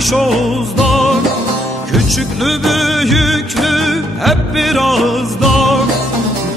çoğuz dağ Küçüklü büyüklü hep bir ağızda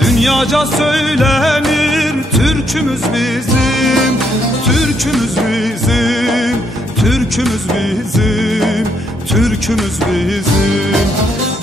Dünyaca söylenir Türkümüz bizim Türkümüz bizim Türkümüz bizim Türkümüz bizim.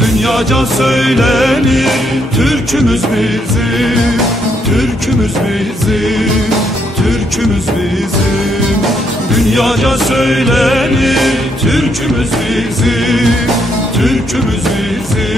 Dünyaca söylenir Türkümüz bizim Türkümüz bizim Türkümüz bizim. Dünyaca söylenir Türkümüz bizim Türkümüz bizim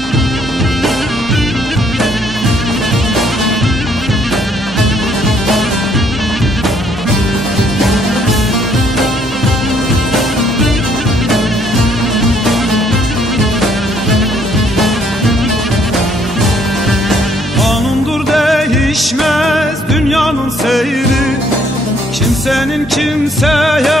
Kimsenin kimseye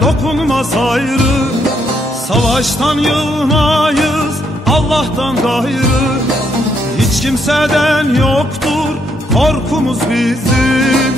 dokunmaz ayrı. Savaştan yılmayız Allah'tan gayrı. Hiç kimseden yoktur korkumuz bizim.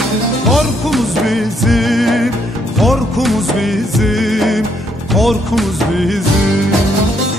Korkumuz bizim Korkumuz bizim. Korkumuz bizim.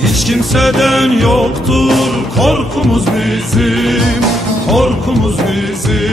Hiç kimseden yoktur korkumuz bizim. Korkumuz bizim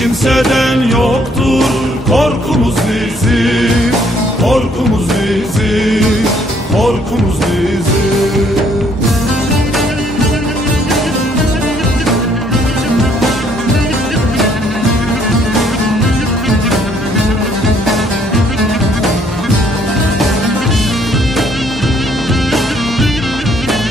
kimseden yoktur. Korkumuz bizim Korkumuz bizim Korkumuz bizim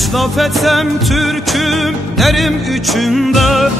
Üç laf etsem Türk'üm derim üçünde.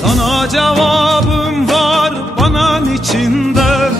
Sana cevabım var bana içinde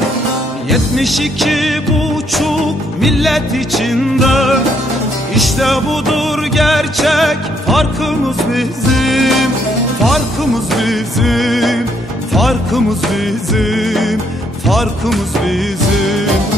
Yetmiş iki buçuk millet içinde. İşte budur gerçek farkımız bizim. Farkımız bizim Farkımız bizim. Farkımız bizim